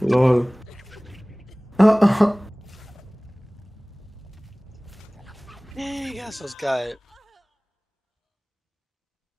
Lol. Mega, ist das geil.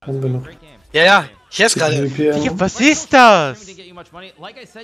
Haben wir noch. Ja, ja, jetzt gerade. VPN. Was ist das?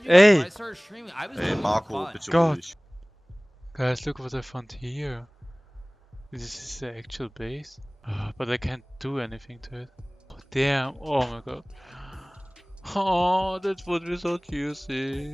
Ey. Ey, Marco, bitte Gott. Guys, look what I found here. This is the actual base. Ah, but I can't do anything to it. Oh, damn. Oh my god. Oh, that would be so juicy.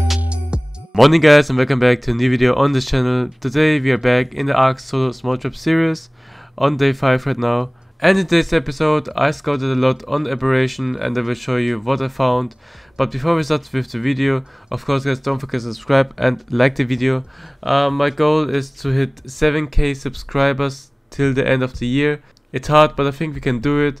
Morning guys and welcome back to a new video on this channel. Today we are back in the Ark Solo Small Tribes series on day 5 right now. And in today's episode I scouted a lot on aberration and I will show you what I found. But before we start with the video, of course guys don't forget to subscribe and like the video. Uh, my goal is to hit 7k subscribers till the end of the year. It's hard but I think we can do it.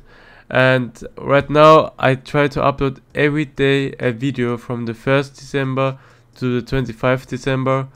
And right now I try to upload every day a video from the 1st December to the 25th December.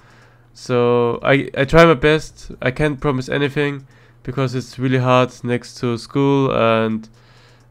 So I, I try my best. I can't promise anything because it's really hard next to school and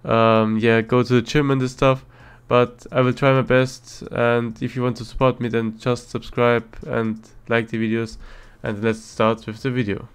um, yeah, go to the gym and this stuff. But I will try my best. And if you want to support me, then just subscribe and like the videos. And let's start with the video.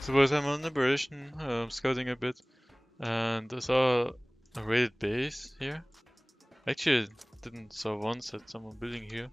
Suppose I'm on aberration, um, scouting a bit, and I saw a raided base here. Actually, didn't saw once that someone building here.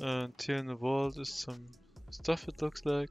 And here in the wall is some stuff it looks like.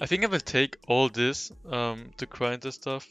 I think I will take all this um, to grind the stuff.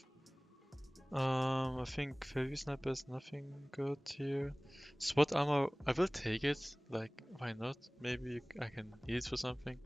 Um, I think heavy sniper is nothing good here. SWAT armor, I will take it. Like, why not? Maybe I can need it for something.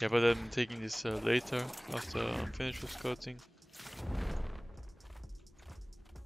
Yeah, but I'm taking this uh, later after I'm finished with scouting.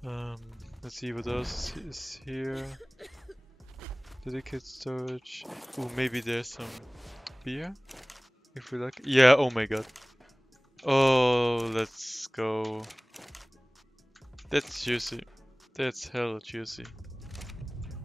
Um, let's see what else is here. Dedicated storage. Ooh, maybe there's some beer. If we like. Yeah. Oh my god. Oh, let's go. That's juicy. That's hella juicy.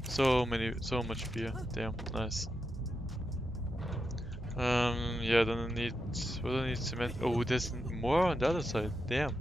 So many, so much beer. Damn, nice. Um, yeah, then I need, what do I need cement? Oh, there's more on the other side. Damn.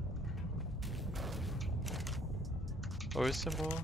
Or is there more?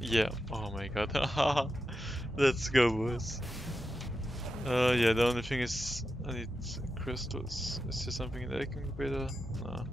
Yeah. Oh my god. Let's go, boys. Uh, yeah, the only thing is I need crystals. Is there something in the egg incubator? No.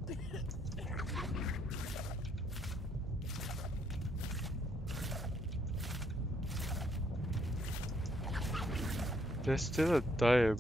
There's still a dire.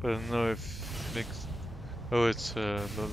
But I don't know if mixed. Oh, it's uh, not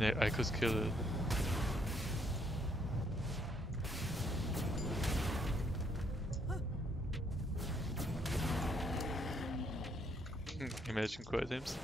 mean, I, I could kill it. Hmm, imagine quiet times.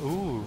Ooh.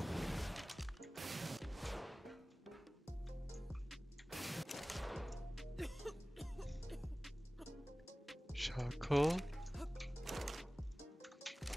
Charcoal.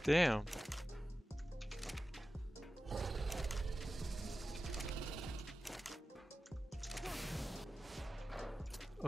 Damn.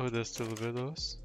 Oh, there's still willows.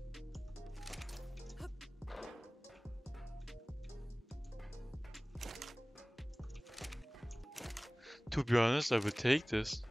To be honest, I would take this.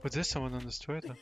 But there's someone on the strider.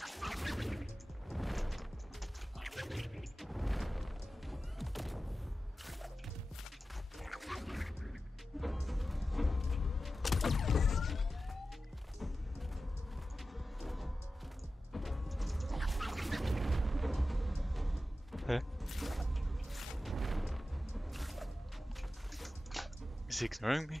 Ignoring me?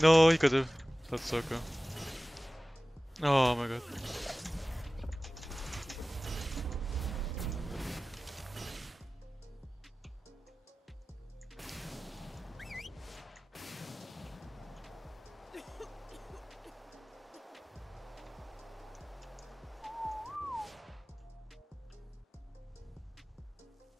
No, he got a bloodsucker. Oh my god.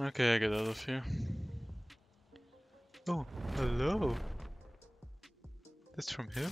Okay, I get out of here. Oh, hello. That's from him?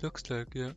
Looks like, yeah.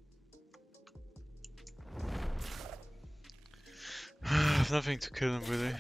I have nothing to kill him really.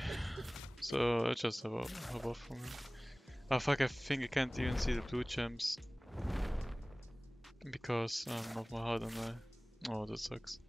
So I just have a hop off from him. Oh fuck, I think I can't even see the blue gems. Because um, of my heart and I. Oh, that sucks.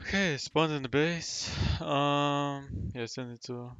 Okay, spawned in the base. Um, yes, I need to.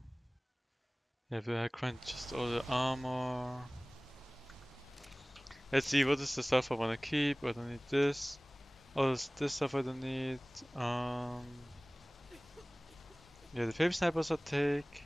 Yeah, I grind just all the armor. Let's see, what is the stuff I wanna keep? I don't need this. All this, this stuff I don't need. Um, yeah, the flame snipers I take.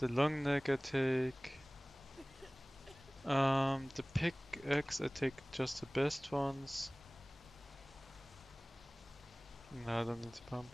The long neck I take. Um, the pickaxe I take just the best ones. No, I don't need to pump.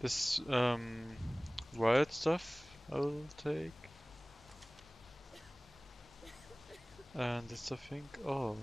This um stuff I will take. And this I think oh.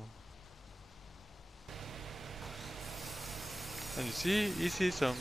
And you see, you see some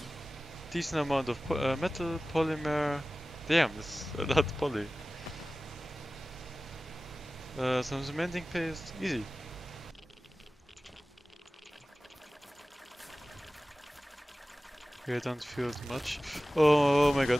decent amount of po uh, metal, polymer. Damn, this a lot of poly. Uh, some cementing paste, easy. Okay, I don't feel it much. Oh, my god.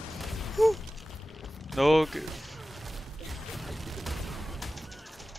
No.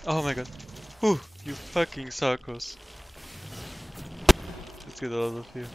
Oh my god. Whew, you fucking sarcos. Let's get out of here.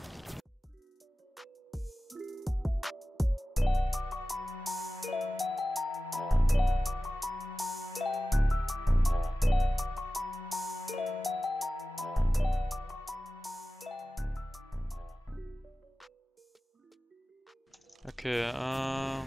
Okay, um...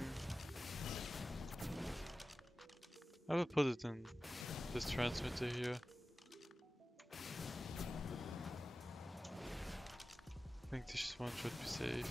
I will put it in this transmitter here. I think this one should be safe.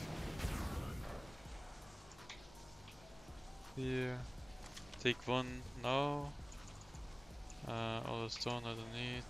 Here. Take one now. Uh, all the stone I don't need.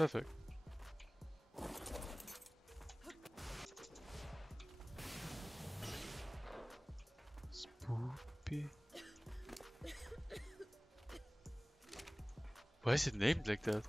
Perfect. Spoopy. Why is it named like that?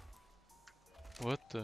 What the?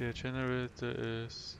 Okay, generator is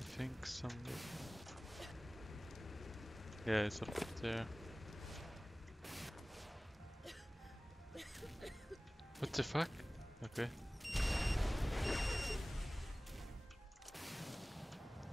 I think some Yeah, it's up there. What the fuck? Okay.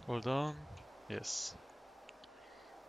Hold on. Yes.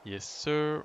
Yes, sir.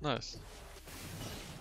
Nice.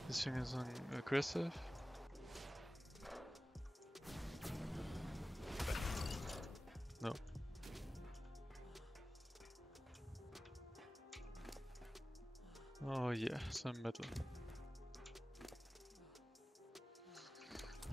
This thing is aggressive. Some metal.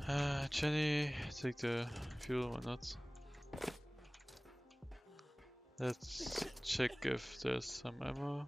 Uh, Jenny, take the fuel, why not? Let's check if there's some ammo.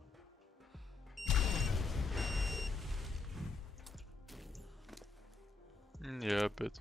Mm, yeah, a bit.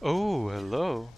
Oh, hello.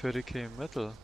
30k metal.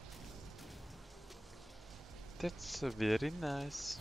That's very nice.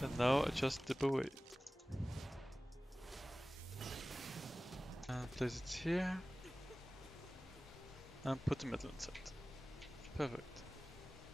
And now I just dip away. And place it here. And put the metal inside. Perfect.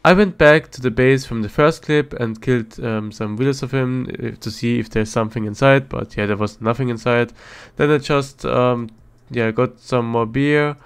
I went back to the base from the first clip and killed um, some villagers of him uh, to see if there's something inside, but yeah, there was nothing inside. Then I just um, yeah got some more beer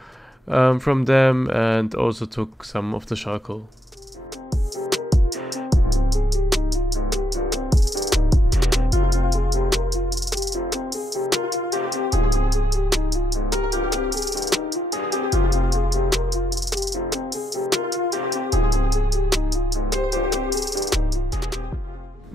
um, from them and also took some of the charcoal.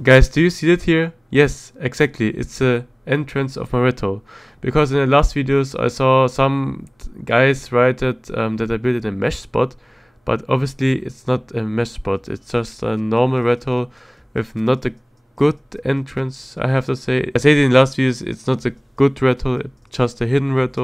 Guys, do you see that here? Yes, exactly. It's the entrance of Moretto. Because in the last videos I saw some guys write it, um, that I built it a mesh spot. But obviously it's not a mesh spot. It's just a normal hole with not a good entrance, I have to say. I said in the last videos, it's not a good it's just a hidden red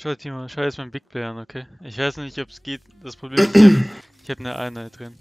Schau Timo, schau jetzt mein Big Player an, okay? Ich weiß nicht, ob es geht. Das Problem ist, ich habe ich hab eine Einheit drin.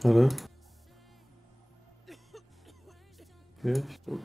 Warte. Ja, ich guck.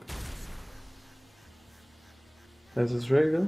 Ist es regular?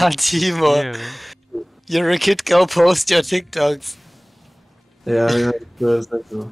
Ah, Timo, Mehrere. you're a kid, go post your TikToks. Ja, ja, das ist nicht so.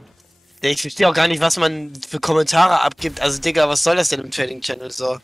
Ich verstehe auch gar nicht, was man für Kommentare abgibt. Also, Digga, was soll das denn im Trading Channel so?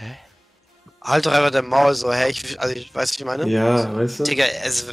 Hä? Halt doch einfach der Maul so, hä? Ich, also, ich weiß, was ich meine? Ja, weißt du? Digga, also,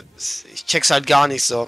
ich check's halt gar nicht so.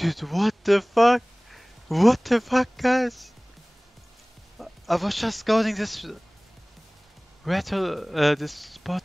Dude, what the fuck? What the fuck, guys? I was just scouting this rathole, uh, this spot.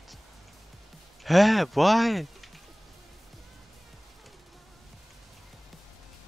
Huh? Why?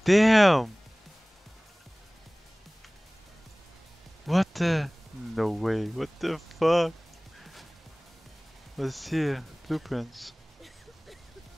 Damn! What the? No way. What the fuck? What's here? Blueprints.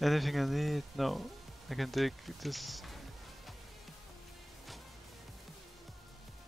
Anything I need? No. I can take this.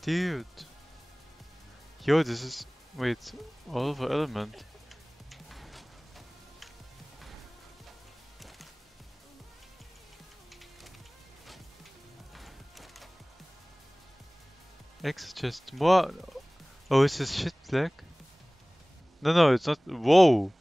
Dude. Yo, this is. Wait. All over element. X just What? Oh, is this shit black? No, no, it's not. Whoa!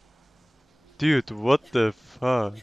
Dude, what the fuck?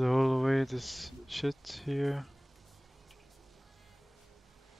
All away this shit here.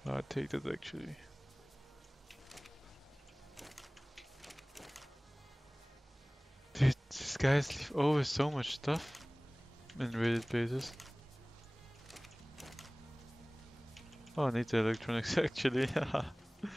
I'll take that actually. Dude, these guys leave over so much stuff in raided bases. Oh, I need the electronics actually.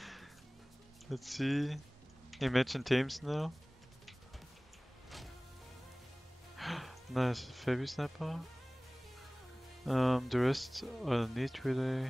Let's see. Imagine Thames now. Nice, Fabi Sniper. Um, the rest don't need really.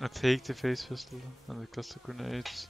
I take the face pistol and the cluster grenades.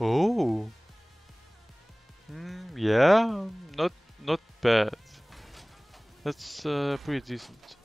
Oh. Mm, yeah, not not bad. That's uh, pretty decent.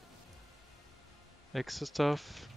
Extra stuff.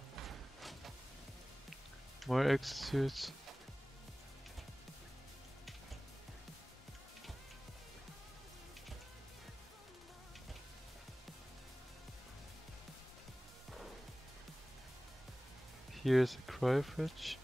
More extra suits. Here's a cryofridge.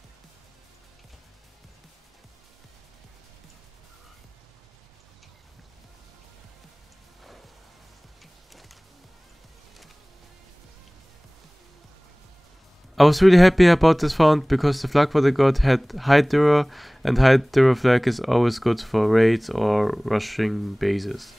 I was really happy about this found because the flag what I got had high Hydra and high Hydra flag is always good for raids or rushing bases.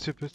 Stupid.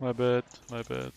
My bad, my bad.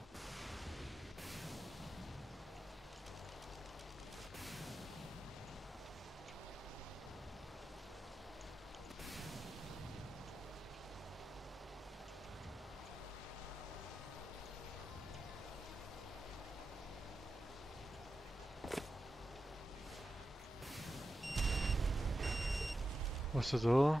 Er door?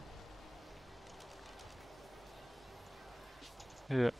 Ja.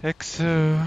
Exo.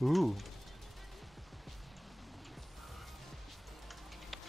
Ooh.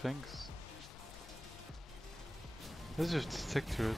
Thanks. Let's just stick to it.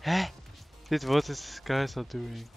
Hä? Dit what these guys are doing.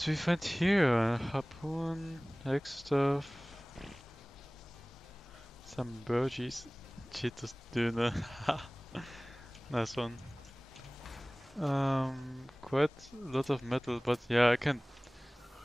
What do we find here? Harpoon, X stuff. Some burgies. Cheetos Döner. nice one. Um, quite a lot of metal, but yeah, I can't.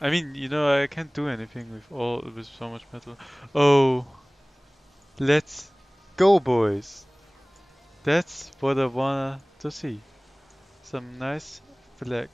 I mean, you know, I can't do anything with all with so much metal. Oh, let's go, boys! That's what I wanna to see. Some nice flag.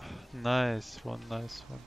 Nice one, nice one.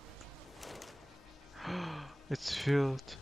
it's filled.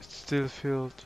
It's still filled.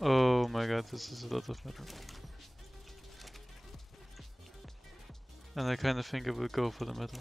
Oh my god, this is a lot of metal. And I kinda think I will go for the metal.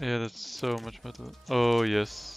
Yeah, that's so much metal. Oh yes.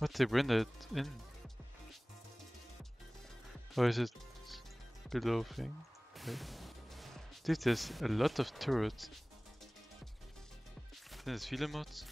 What they bring it in? Or is it below thing? Wait. Dude, there's a lot of turrets. Sind es viele Mods?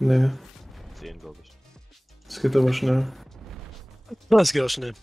Nee, 10, glaube ich. es geht aber schnell. Ah, das geht auch schnell.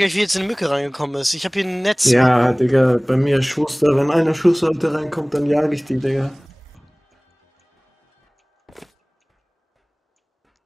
Nicht, wie jetzt eine Mücke reingekommen ist. Ich habe hier ein Netz. Ja, Digga, bei mir Schuster, wenn eine Schussseite reinkommt, dann jage ich die, Digga.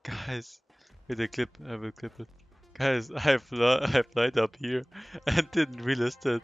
Guys, with a clip, I will clip it. Guys, I fly, I flight up here and didn't realize that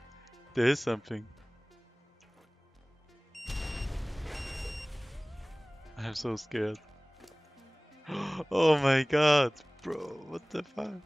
there is something. I'm so scared. Oh my god, bro, what the fuck?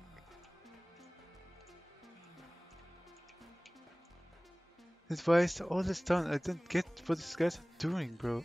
Is all this done? I don't get what these guys are doing, bro.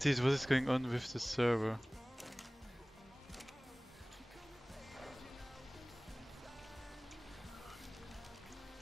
Dude, what is going on with the server?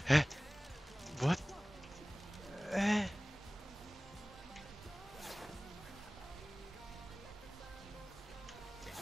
Hä? What? Eh?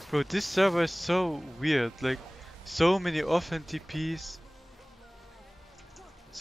Bro, this server is so weird. Like, so many offhand TPs.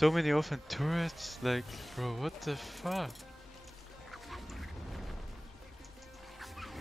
So many offhand turrets. Like, bro, what the fuck?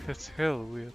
That's hell weird.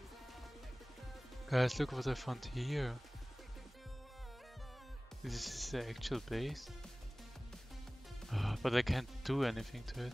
Guys, look what I found here. This is the actual base. Ah, but I can't do anything to it.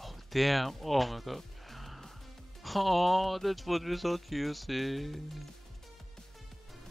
Oh damn, oh my god. Oh, that would be so juicy.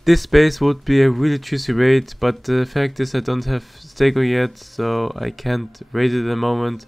This base would be a really juicy raid, but the fact is I don't have Stego yet, so I can't raid it at the moment,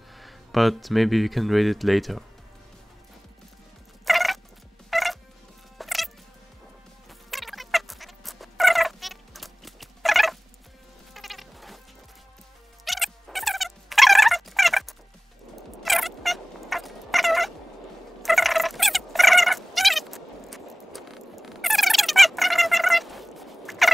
but maybe we can raid it later.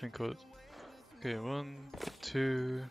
Been coded. Okay, one, two.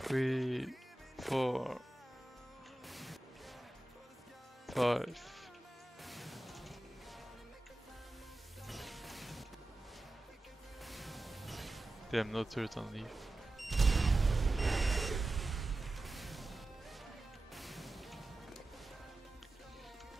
Three, four, five. Damn, no turret on leaf.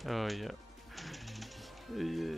Oh yeah. Yeah.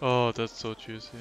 Oh, that's so juicy.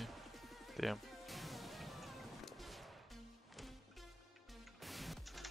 Damn.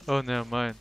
Oh, never mind.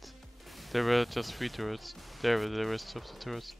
There were just three turrets. There were the rest of the turrets.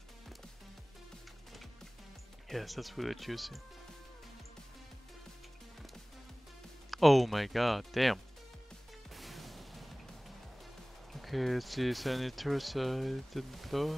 Yes, that's really juicy. Oh my god, damn. Okay, let's see, is there any turrets I didn't blow?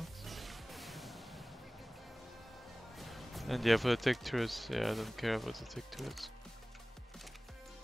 And yeah, for the tech turrets, yeah, I don't care about the tech turrets.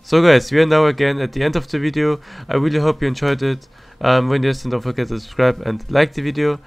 So guys, we are now again at the end of the video. I really hope you enjoyed it. Um, when yes, then don't forget to subscribe and like the video.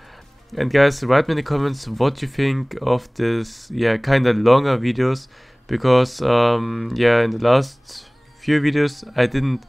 And guys, write me in the comments what you think of this, yeah, kind of longer videos. Because, um, yeah, in the last few videos, I didn't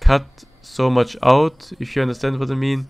cut so much out, if you understand what I mean.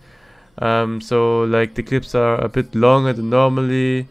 Um, so, like, the clips are a bit longer than normally.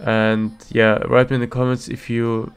And, yeah, write me in the comments if you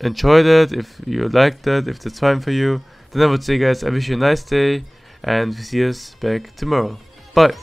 enjoyed it, if you liked it, if that's fine for you. Then I would say guys, I wish you a nice day and we see us back tomorrow. Bye!